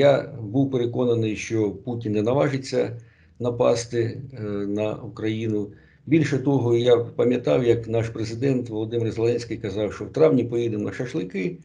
Я був переконаний, що Путін не наважиться напасти е, на Україну. Більше того, я пам'ятав, як наш президент Володимир Зеленський казав, що в травні поїдемо на шашлики,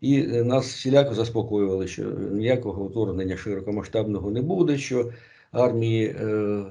і е, нас всіляко заспокоювали, що ніякого вторгнення широкомасштабного не буде. що армії, е,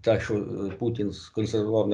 та, що Путін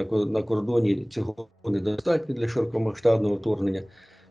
ко- на кордоні, цього недостатньо для широкомасштабного вторгнення.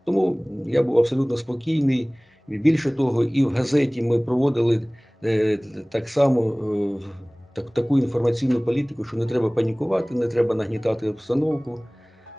Тому я був абсолютно спокійний. Більше того, і в газеті ми проводили е, так само е, так, таку інформаційну політику, що не треба панікувати, не треба нагнітати обстановку.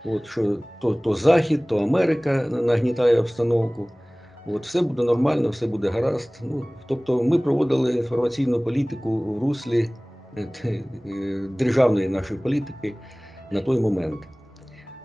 От що то, то Захід, то Америка нагнітає обстановку. От все буде нормально, все буде гаразд. Ну тобто, ми проводили інформаційну політику в руслі е, державної нашої політики на той момент.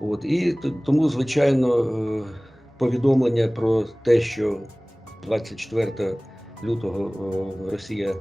От і тому, звичайно, повідомлення про те, що 24 лютого Росія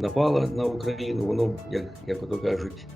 напала на Україну, воно, як, як ото кажуть,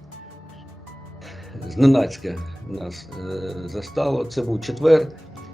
зненацька нас е, застало. Це був четвер.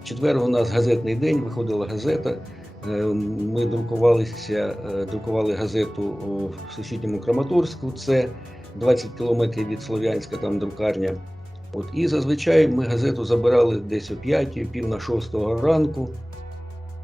Четвер у нас газетний день, виходила газета. Е, Ми друкувалися, е, друкували газету в сусідньому Краматорську. Це 20 кілометрів від Слов'янська, там друкарня. От і зазвичай ми газету забирали десь о 5, пів на 6 ранку.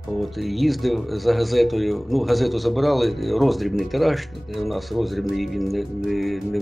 От їздив за газетою. Ну, газету забирали, роздрібний тираж. У нас роздрібний він не, не, не,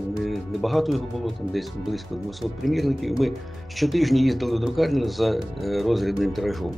не, багато його було, там десь близько 200 примірників. Ми щотижня їздили в друкарню за е, роздрібним тиражом.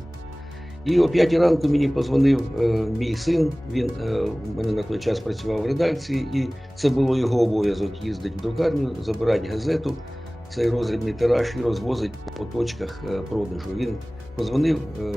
І о 5 ранку мені позвонив е, мій син. Він е, у мене на той час працював в редакції, і це було його обов'язок їздити в друкарню, забирати газету, цей роздрібний тираж і розвозить по точках е, продажу. Він позвонив, е,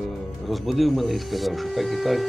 розбудив мене і сказав, що так і так.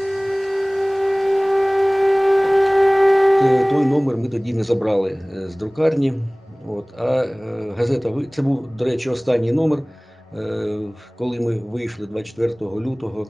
Е, Той номер ми тоді не забрали з друкарні. От, а газета це був, до речі, останній номер, коли ми вийшли 24 лютого.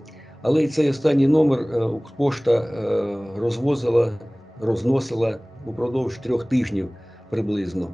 Але і цей останній номер Укрпошта е, розвозила, розносила упродовж трьох тижнів приблизно.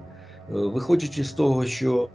Е, Виходячи з того, що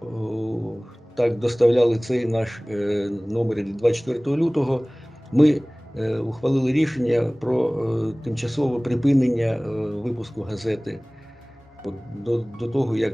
так доставляли цей наш е, номер 24 лютого, ми е, ухвалили рішення про е, тимчасове припинення е, випуску газети до, до того, як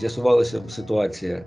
з'ясувалася ситуація.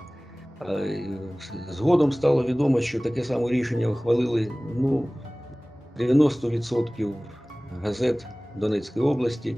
Е, Згодом стало відомо, що таке саме рішення ухвалили ну, 90% газет Донецької області.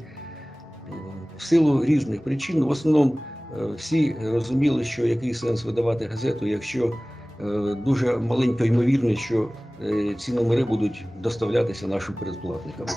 В силу різних причин, в основному е, всі розуміли, що який сенс видавати газету, якщо е, дуже маленька ймовірність, що е, ці номери будуть доставлятися нашим передплатникам.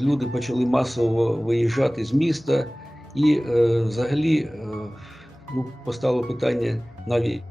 Люди почали масово виїжджати з міста, і е, взагалі е, ну, постало питання навіть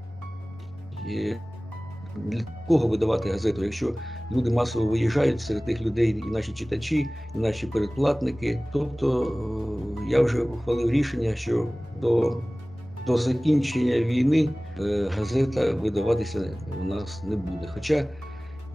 е, для кого видавати газету, якщо люди масово виїжджають серед тих людей, і наші читачі, і наші передплатники. Тобто е, я вже ухвалив рішення, що до, до закінчення війни е, газета видаватися у нас не буде. Хоча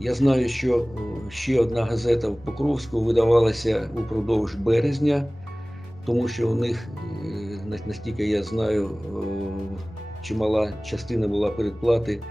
я знаю, що е, ще одна газета в Покровську видавалася упродовж березня, тому що у них, настільки я знаю, чимала частина була передплати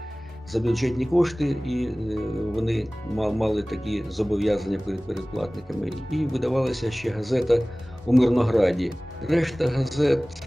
за бюджетні кошти, і е, вони ма- мали такі зобов'язання перед передплатниками. І видавалася ще газета у Мирнограді. Решта газет,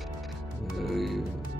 е,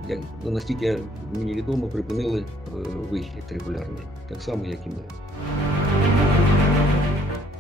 як ну, наскільки мені відомо, припинили е, вихід регулярний, так само, як і ми.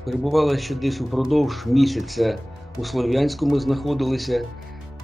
Перебувала ще десь упродовж місяця у Слов'янську ми знаходилися.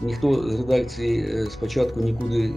Ніхто з редакції спочатку нікуди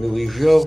не виїжджав.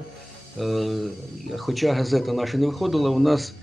Е, Хоча газета наша не виходила, у нас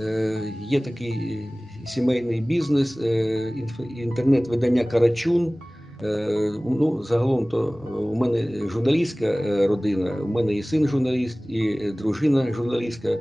е, є такий е, сімейний бізнес, інтернет-видання Карачун. Ну, загалом то у мене журналістська родина, у мене і син журналіст, і дружина журналістка.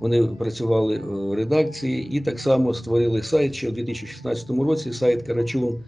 Вони працювали в редакції і так само створили сайт ще у 2016 році, сайт Карачун.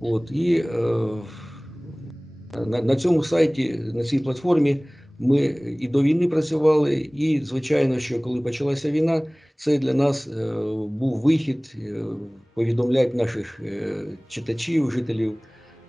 От, і е, на, на цьому сайті, на цій платформі ми і до війни працювали, і, звичайно, що коли почалася війна, це для нас е, був вихід е, повідомляти наших е, читачів, жителів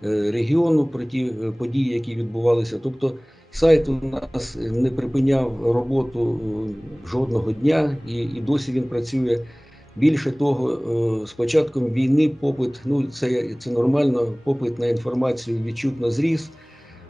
регіону про ті події, які відбувалися. Тобто сайт у нас не припиняв роботу жодного дня, і, і досі він працює. Більше того, з початком війни попит, ну це, це нормально, попит на інформацію відчутно зріс.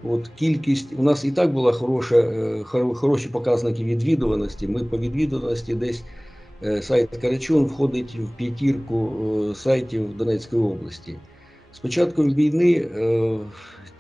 От кількість у нас і так була хороша, е, хороші показники відвідуваності. Ми по відвідуваності десь е, сайт Карачун входить в п'ятірку е, сайтів Донецької області. З початком війни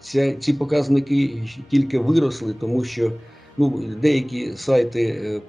ця, ці показники тільки виросли, тому що ну, деякі сайти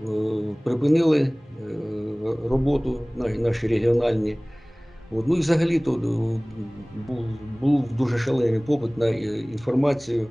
припинили роботу, на- наші регіональні. От, ну і взагалі то е, був, був дуже шалений попит на е, інформацію.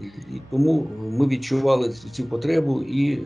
І, тому ми відчували цю потребу і е,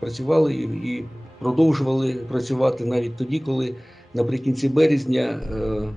працювали і, і продовжували працювати навіть тоді, коли наприкінці березня е,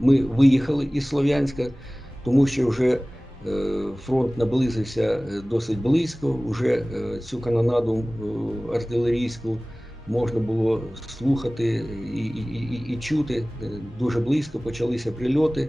ми виїхали із Слов'янська, тому що вже е, фронт наблизився е, досить близько. Вже е, цю канонаду е, артилерійську можна було слухати і, і, і, і чути Е, дуже близько. Почалися прильоти.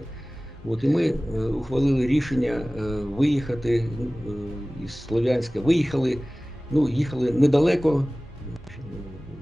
От і ми е, ухвалили рішення е, виїхати ну, із Слов'янська. Виїхали, ну їхали недалеко.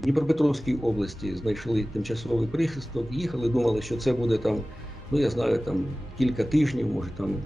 в Дніпропетровській області знайшли тимчасовий прихисток, їхали, думали, що це буде там, ну я знаю, там кілька тижнів, може там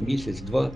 місяць-два.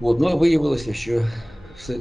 Ну а виявилося, що все,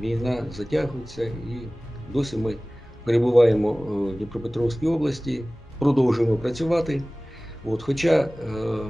війна затягується і досі ми перебуваємо е, в Дніпропетровській області, продовжуємо працювати. От, хоча е, е,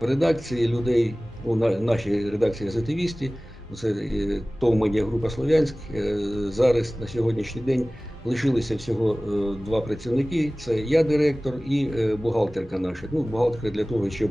в редакції людей, у нашій редакції газетивісті, це е, ТОВ медіагрупа Слов'янськ, е, зараз на сьогоднішній день лишилися всього е, два працівники: це я директор і е, бухгалтерка наша. Ну, бухгалтерка для того, щоб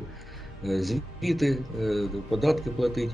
е, звіти, е, податки платити.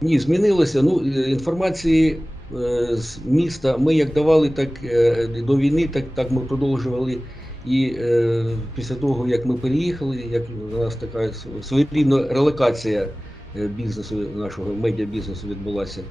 Ні, змінилося. Ну, е, інформації е, з міста ми як давали, так е, до війни, так, так ми продовжували. І е, після того, як ми переїхали, як у нас така своєрідна релокація бізнесу, нашого медіабізнесу відбулася.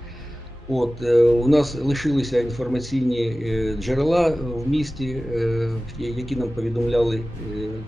От е, у нас лишилися інформаційні е, джерела в місті, е, які нам повідомляли е,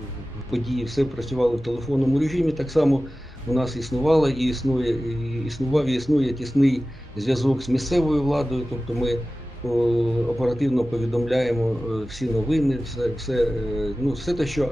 події. Все працювало в телефонному режимі. Так само у нас існувала і існує, і існував і існує тісний зв'язок з місцевою владою. Тобто ми оперативно повідомляємо е, всі новини, все, все, е, ну, все те, що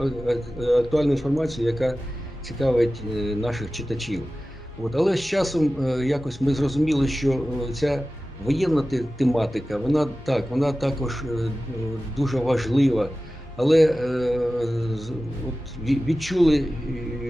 а- актуальну інформацію, яка цікавить е, наших читачів. От, але з часом е, якось ми зрозуміли, що е, ця воєнна тематика, вона так, вона також е, е, дуже важлива. Але е, от відчули,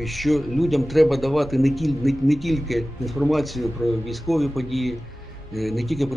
е, що людям треба давати не, тіль, не, не тільки інформацію про військові події, е, не тільки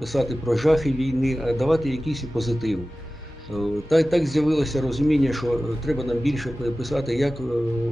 писати про жахи війни, а давати якийсь позитив. Е, Так, з'явилося розуміння, що треба нам більше пи- писати, як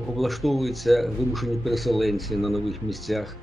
облаштовуються вимушені переселенці на нових місцях,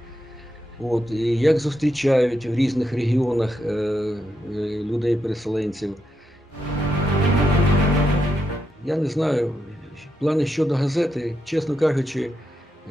от, і як зустрічають в різних регіонах е, людей-переселенців. Я не знаю, плани щодо газети, чесно кажучи,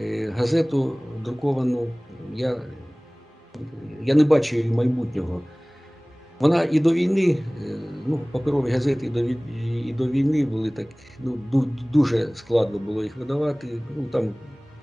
е, газету друковану я, я не бачу її майбутнього. Вона і до війни, е, ну, паперові газети і до, і до війни були так, ну, дуже складно було їх видавати. Ну, там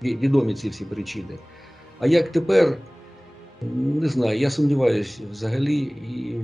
відомі ці всі причини. А як тепер, не знаю, я сумніваюся взагалі і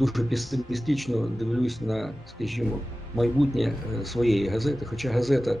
дуже песимістично дивлюсь на, скажімо, майбутнє е, своєї газети. Хоча газета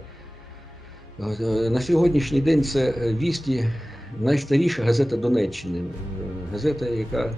е, на сьогоднішній день це е, вісті найстаріша газета Донеччини, газета, яка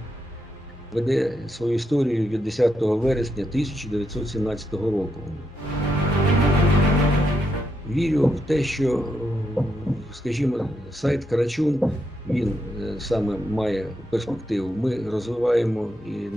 веде свою історію від 10 вересня 1917 року. Вірю в те, що, скажімо, сайт Карачун він е, саме має перспективу. Ми розвиваємо і е,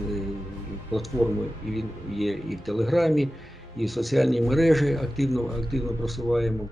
платформу, і він є і в Телеграмі, і в соціальній мережі активно, активно просуваємо.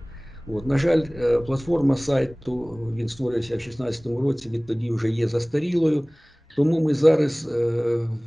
От, на жаль, е, платформа сайту він створився в 2016 році, відтоді вже є застарілою. Тому ми зараз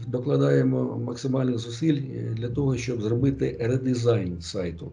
докладаємо максимальних зусиль для того, щоб зробити редизайн сайту.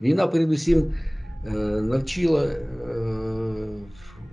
Війна, передусім, е, навчила е,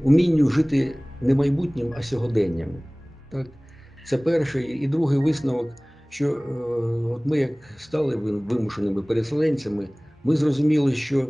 умінню жити не майбутнім, а сьогоденням. Так? Це перший. І другий висновок, що е, от ми, як стали вимушеними переселенцями, ми зрозуміли, що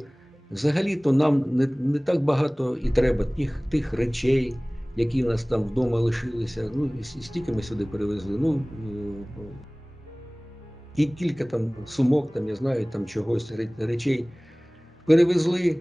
взагалі-то нам не, не так багато і треба тих, тих речей, які нас там вдома лишилися. Ну, і стільки ми сюди перевезли. Ну, і кілька там сумок, там, я знаю, там чогось, речей. Перевезли, е,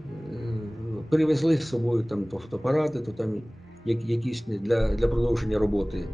перевезли з собою там то фотоапарати, то там якісь для, для продовження роботи.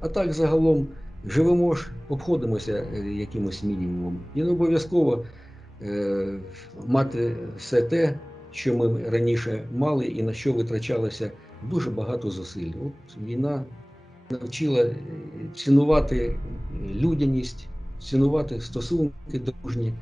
А так загалом живемо ж, обходимося е, якимось мінімумом. І не обов'язково е, мати все те, що ми раніше мали і на що витрачалося дуже багато зусиль. От війна навчила е, цінувати людяність, цінувати стосунки дружні,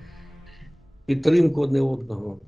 підтримку одне одного.